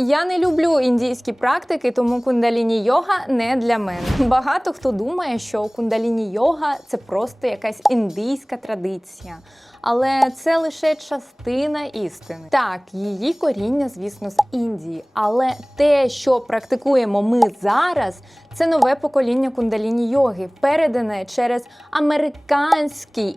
Я не люблю індійські практики, тому кундаліні йога не для мене. Багато хто думає, що кундаліні йога це просто якась індійська традиція. Але це лише частина істини. Так, її коріння, звісно, з Індії. Але те, що практикуємо ми зараз, це нове покоління кундаліні йоги, передане через американський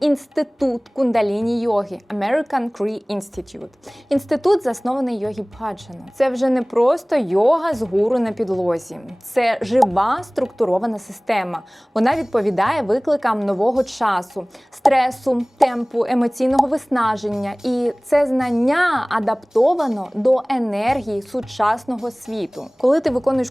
інститут кундаліні йоги American Cree Institute. Інститут заснований йогі Баджаном. Це вже не просто йога з гуру на підлозі. Це жива структурована система. Вона відповідає викликам нового часу, стресу, темпу, емоційного виснаження. І це знання адаптовано до енергії сучасного світу. Коли ти виконуєш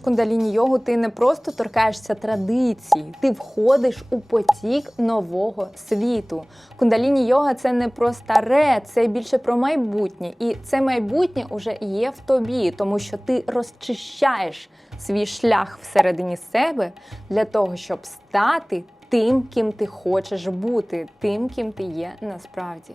кундаліні йогу, ти не просто торкаєшся традиції, ти входиш у потік нового світу. Кундаліні йога це не про старе, це більше про майбутнє. І це майбутнє вже є в тобі, тому що ти розчищаєш свій шлях всередині себе для того, щоб стати тим, ким ти хочеш бути, тим, ким ти є насправді.